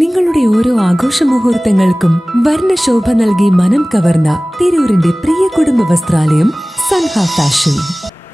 നിങ്ങളുടെ ഓരോ ആഘോഷ മുഹൂർത്തങ്ങൾക്കും വർണശോഭ നൽകി മനം കവർന്ന തിരൂരിന്റെ പ്രിയ കുടുംബ വസ്ത്രാലയം സൻഹ ഫാഷൻ.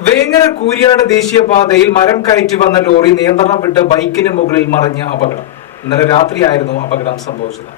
വേങ്ങര കൂരിയാട് ദേശീയപാതയിൽ മരം കയറ്റി വന്ന ലോറി നിയന്ത്രണം വിട്ട് ബൈക്കിന് മുകളിൽ മറിഞ്ഞ അപകടം. ഇന്നലെ രാത്രിയായിരുന്നു അപകടം സംഭവിച്ചത്.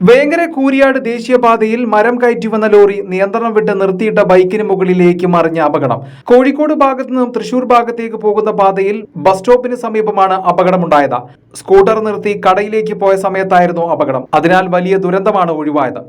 വേങ്ങര കൂരിയാട് ദേശീയപാതയിൽ മരം കയറ്റി വന്ന ലോറി നിയന്ത്രണം വിട്ട് നിർത്തിയിട്ട ബൈക്കിന് മുകളിലേക്ക് മറിഞ്ഞ അപകടം. കോഴിക്കോട് ഭാഗത്തു നിന്നും തൃശൂർ ഭാഗത്തേക്ക് പോകുന്ന പാതയിൽ ബസ് സ്റ്റോപ്പിന് സമീപമാണ് അപകടമുണ്ടായത്. സ്കൂട്ടർ നിർത്തി കടയിലേക്ക് പോയ സമയത്തായിരുന്നു അപകടം. അതിനാൽ വലിയ ദുരന്തമാണ് ഒഴിവായത്.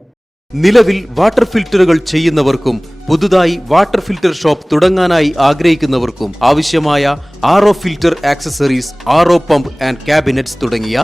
നിലവിൽ വാട്ടർ ഫിൽറ്ററുകൾ ചെയ്യുന്നവർക്കും പുതുതായി വാട്ടർ ഫിൽറ്റർ ഷോപ്പ് തുടങ്ങാനായി ആഗ്രഹിക്കുന്നവർക്കും ആവശ്യമായ R filter accessories R pump and cabinets തുടങ്ങിയ